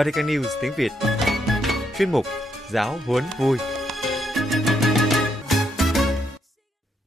Vatican News tiếng Việt Chuyên mục Giáo huấn vui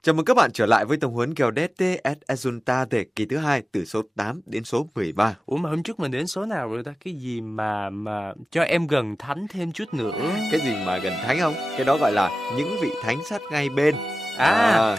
Chào mừng các bạn trở lại với tổng huấn Gaudete et Exultate kỳ thứ hai từ số 8 đến số 13. Ủa mà hôm trước mình đến số nào rồi ta? Cái gì mà mà cho em gần thánh thêm chút nữa? Cái gì mà gần thánh không? Cái đó gọi là những vị thánh sát ngay bên. À, À,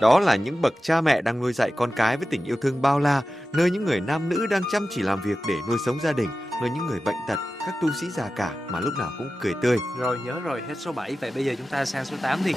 đó là những bậc cha mẹ đang nuôi dạy con cái với tình yêu thương bao la, nơi những người nam nữ đang chăm chỉ làm việc để nuôi sống gia đình, nơi những người bệnh tật, các tu sĩ già cả mà lúc nào cũng cười tươi. rồi nhớ rồi, hết số 7 vậy bây giờ chúng ta sang số 8 đi.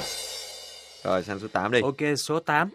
Rồi sang số 8 đây. Ok, số 8.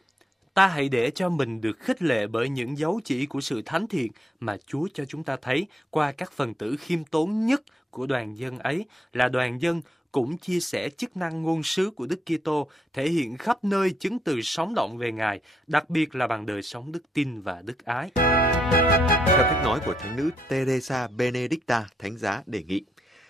Ta hãy để cho mình được khích lệ bởi những dấu chỉ của sự thánh thiện mà Chúa cho chúng ta thấy qua các phần tử khiêm tốn nhất của đoàn dân ấy là đoàn dân cũng chia sẻ chức năng ngôn sứ của Đức Kitô thể hiện khắp nơi chứng từ sống động về Ngài, đặc biệt là bằng đời sống đức tin và đức ái. Theo cách nói của thánh nữ Teresa Benedicta, thánh giá đề nghị,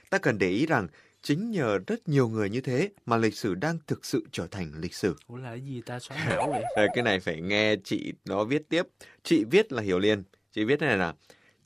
ta cần để ý rằng chính nhờ rất nhiều người như thế mà lịch sử đang thực sự trở thành lịch sử. Ủa là cái gì ta xoắn não vậy? Đây, cái này phải nghe chị nó viết tiếp. Chị viết là hiểu liền. Chị viết này là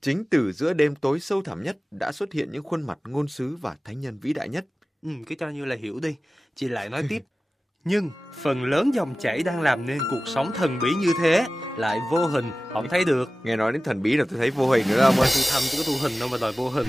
Chính từ giữa đêm tối sâu thẳm nhất đã xuất hiện những khuôn mặt ngôn sứ và thánh nhân vĩ đại nhất. Ừ, cứ cho như là hiểu đi. Chị lại nói tiếp. Nhưng phần lớn dòng chảy đang làm nên cuộc sống thần bí như thế lại vô hình, không thấy được. Nghe nói đến thần bí là tôi thấy vô hình nữa. Mà tu thăm chứ có tu hình đâu mà đòi vô hình.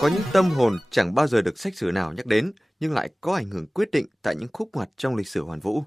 Có những tâm hồn chẳng bao giờ được sách sử nào nhắc đến, nhưng lại có ảnh hưởng quyết định tại những khúc ngoặt trong lịch sử hoàn vũ.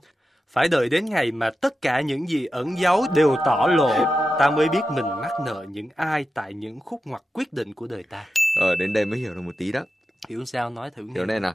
Phải đợi đến ngày mà tất cả những gì ẩn giấu đều tỏ lộ, ta mới biết mình mắc nợ những ai tại những khúc ngoặt quyết định của đời ta. Ờ, đến đây mới hiểu được một tí đó. Hiểu sao nói thử nghe. Hiểu đây nào.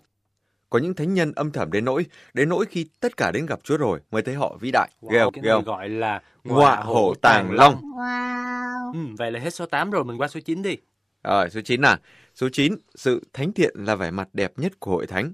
Có những thánh nhân âm thầm đến nỗi, đến nỗi khi tất cả đến gặp Chúa rồi mới thấy họ vĩ đại. Wow, ghê không? cái Ghê này không? gọi là Ngọa hổ tàng long. Wow. Ừ, vậy là hết số 8 rồi, mình qua số 9 đi. Rồi, số 9 là Số 9, sự thánh thiện là vẻ mặt đẹp nhất của hội thánh.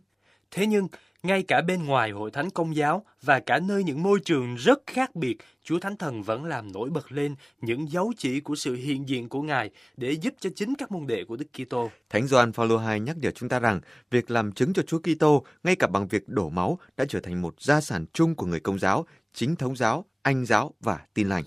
Thế nhưng, ngay cả bên ngoài hội thánh công giáo và cả nơi những môi trường rất khác biệt, Chúa Thánh Thần vẫn làm nổi bật lên những dấu chỉ của sự hiện diện của Ngài để giúp cho chính các môn đệ của Đức Kitô. Thánh Gioan Phaolô II nhắc nhở chúng ta rằng việc làm chứng cho Chúa Kitô ngay cả bằng việc đổ máu đã trở thành một gia sản chung của người công giáo, chính thống giáo, anh giáo và tin lành.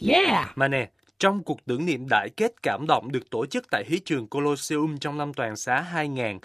Mà nè, trong cuộc tưởng niệm đại kết cảm động được tổ chức tại hí trường Colosseum trong năm toàn xá 2000,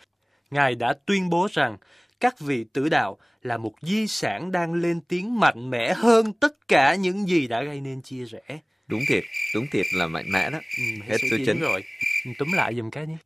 Ngài đã tuyên bố rằng các vị tử đạo là một di sản đang lên tiếng mạnh mẽ hơn tất cả những gì đã gây nên chia rẽ. Đúng thiệt, đúng thiệt là mạnh mẽ đó. Ừ, Hết số chín chín. rồi. Ừ, Túm lại dùm cái nhé.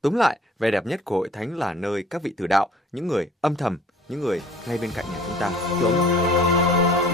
Túm lại, vẻ đẹp nhất của hội thánh là nơi các vị tử đạo, những người âm thầm, những người ngay bên cạnh nhà chúng ta.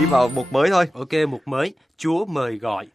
Đi vào mục mới thôi. Ok, mục mới. Chúa mời gọi.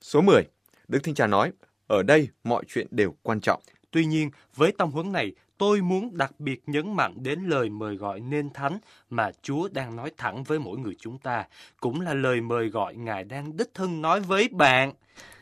Số 10. Đức Thánh Cha nói, ở đây mọi chuyện đều quan trọng. Tuy nhiên, với tâm huấn này, tôi muốn đặc biệt nhấn mạnh đến lời mời gọi nên thánh mà Chúa đang nói thẳng với mỗi người chúng ta, cũng là lời mời gọi Ngài đang đích thân nói với bạn.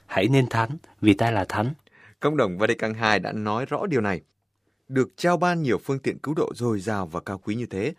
Hãy nên thánh, vì ta là thánh. Công đồng Vatican II đã nói rõ điều này. Được trao ban nhiều phương tiện cứu độ dồi dào và cao quý như thế,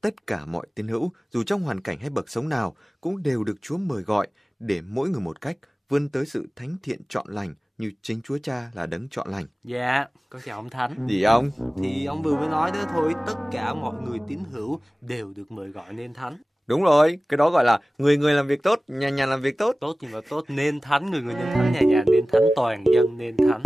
tất cả mọi tín hữu, dù trong hoàn cảnh hay bậc sống nào, cũng đều được Chúa mời gọi để mỗi người một cách vươn tới sự thánh thiện trọn lành như chính Chúa Cha là đấng chọn lành. Dạ, con chào ông Thánh. Gì ông? Thì ông vừa mới nói đó thôi, tất cả mọi người tín hữu đều được mời gọi nên thánh. Đúng rồi, cái đó gọi là người người làm việc tốt, nhà nhà làm việc tốt. Tốt nhưng mà tốt nên thánh, người người nên thánh, nhà nhà nên thánh, toàn dân nên thánh.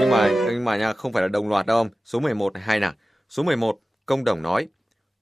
Nhưng mà nhưng mà nha, không phải là đồng loạt đâu ông. Số 11 này hay nè. Số 11, công đồng nói,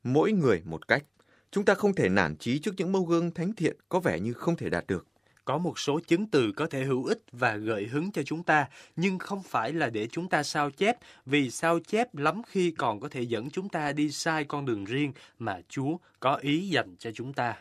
mỗi người một cách. Chúng ta không thể nản chí trước những mâu gương thánh thiện có vẻ như không thể đạt được. Có một số chứng từ có thể hữu ích và gợi hứng cho chúng ta, nhưng không phải là để chúng ta sao chép, vì sao chép lắm khi còn có thể dẫn chúng ta đi sai con đường riêng mà Chúa có ý dành cho chúng ta.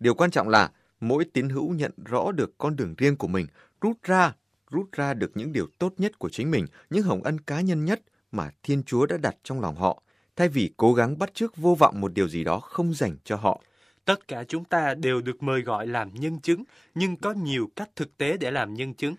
Điều quan trọng là mỗi tín hữu nhận rõ được con đường riêng của mình, rút ra, rút ra được những điều tốt nhất của chính mình, những hồng ân cá nhân nhất mà Thiên Chúa đã đặt trong lòng họ, thay vì cố gắng bắt chước vô vọng một điều gì đó không dành cho họ. Tất cả chúng ta đều được mời gọi làm nhân chứng, nhưng có nhiều cách thực tế để làm nhân chứng.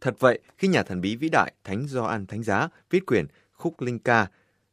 Thật vậy, khi nhà thần bí vĩ đại Thánh Gioan Thánh Giá viết quyển Khúc Linh Ca,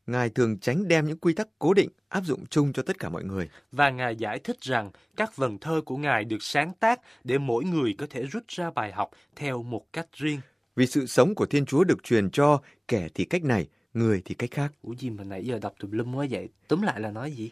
Ngài thường tránh đem những quy tắc cố định áp dụng chung cho tất cả mọi người. Và Ngài giải thích rằng các vần thơ của Ngài được sáng tác để mỗi người có thể rút ra bài học theo một cách riêng. Vì sự sống của Thiên Chúa được truyền cho kẻ thì cách này, người thì cách khác. Ủa gì mà nãy giờ đọc tùm lum quá vậy? Túm lại là nói gì?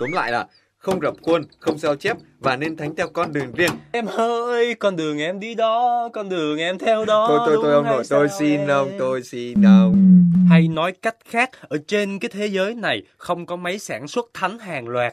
Tóm lại là không rập khuôn, không sao chép và nên thánh theo con đường riêng. Em ơi, con đường em đi đó, con đường em theo đó. Tôi tôi tôi ông nội, tôi xin em? ông, tôi xin ông. Hay nói cách khác, ở trên cái thế giới này không có máy sản xuất thánh hàng loạt.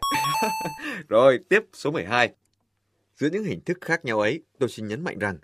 Rồi, tiếp số 12. Giữa những hình thức khác nhau ấy, tôi xin nhấn mạnh rằng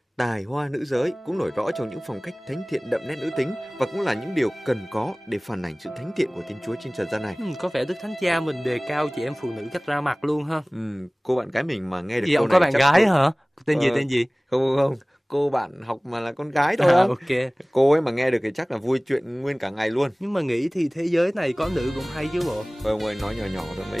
tài hoa nữ giới cũng nổi rõ trong những phong cách thánh thiện đậm nét nữ tính và cũng là những điều cần có để phản ảnh sự thánh thiện của Thiên Chúa trên trần gian này. Ừ, có vẻ Đức Thánh Cha mình đề cao chị em phụ nữ cách ra mặt luôn ha. Ừ, cô bạn gái mình mà nghe được Gì câu ông này có bạn chắc gái hả? Tên gì Ờ, tên gì? Không không không, cô bạn học mà là con gái thôi À, ok. Cô ấy mà nghe được thì chắc là vui chuyện nguyên cả ngày luôn. Nhưng mà nghĩ thì thế giới này có nữ cũng hay chứ bộ. Ông ơi nói nhỏ nhỏ thôi mấy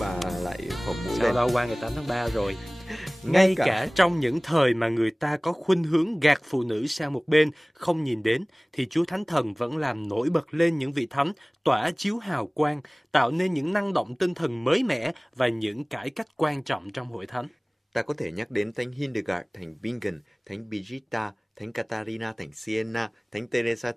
bà lại phồng mũi Sao lên. đâu qua ngày 8 tháng 3 rồi. Ngay Ngay cả- cả trong những thời mà người ta có khuynh hướng gạt phụ nữ sang một bên, không nhìn đến, thì Chúa Thánh Thần vẫn làm nổi bật lên những vị thánh, tỏa chiếu hào quang, tạo nên những năng động tinh thần mới mẻ và những cải cách quan trọng trong hội thánh. Ta có thể nhắc đến Thánh Hildegard thành Bingen, Thánh Brigitta, Thánh Catarina thành Siena, Thánh Teresa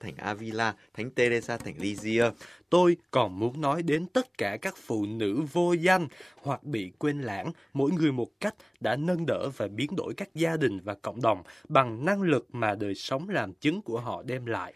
thành Avila, Thánh Teresa thành Lizia. Tôi còn muốn nói đến tất cả các phụ nữ vô danh hoặc bị quên lãng, mỗi người một cách đã nâng đỡ và biến đổi các gia đình và cộng đồng bằng năng lực mà đời sống làm chứng của họ đem lại.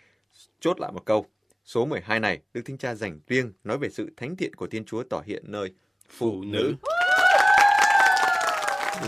Chốt lại một câu. Số 12 này, Đức Thánh Cha dành riêng nói về sự thánh thiện của Thiên Chúa tỏ hiện nơi Phụ nữ.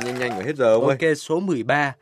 Nhanh nhanh rồi hết giờ ông ơi. Ok, số 13.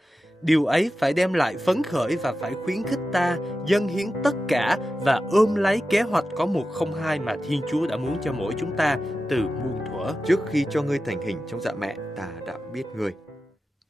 Điều ấy phải đem lại phấn khởi và phải khuyến khích ta dâng hiến tất cả và ôm lấy kế hoạch có 102 mà Thiên Chúa đã muốn cho mỗi chúng ta từ muôn thuở. Trước khi cho ngươi thành hình trong dạ mẹ, ta đã biết ngươi.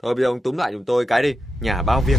Thôi bây giờ ông túm lại chúng tôi cái đi. Nhà bao việc.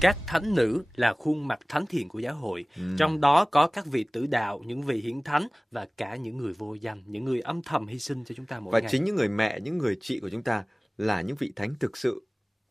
Các thánh nữ là khuôn mặt thánh thiện của giáo hội. Ừ. Trong đó có các vị tử đạo, những vị hiển thánh và cả những người vô danh, những người âm thầm hy sinh cho chúng ta mỗi Và ngày. chính những người mẹ, những người chị của chúng ta là những vị thánh thực sự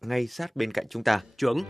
ngay sát bên cạnh chúng ta. chuẩn.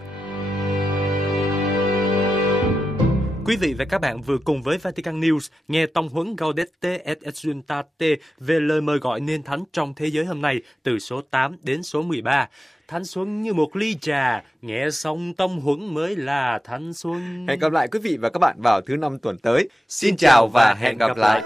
Quý vị và các bạn vừa cùng với Vatican News nghe tông huấn Gaudete et Exsultate về lời mời gọi nên thánh trong thế giới hôm nay từ số 8 đến số 13. Thanh xuân như một ly trà, nghe xong tông huấn mới là thanh xuân. Hẹn gặp lại quý vị và các bạn vào thứ năm tuần tới. Xin chào và hẹn gặp lại.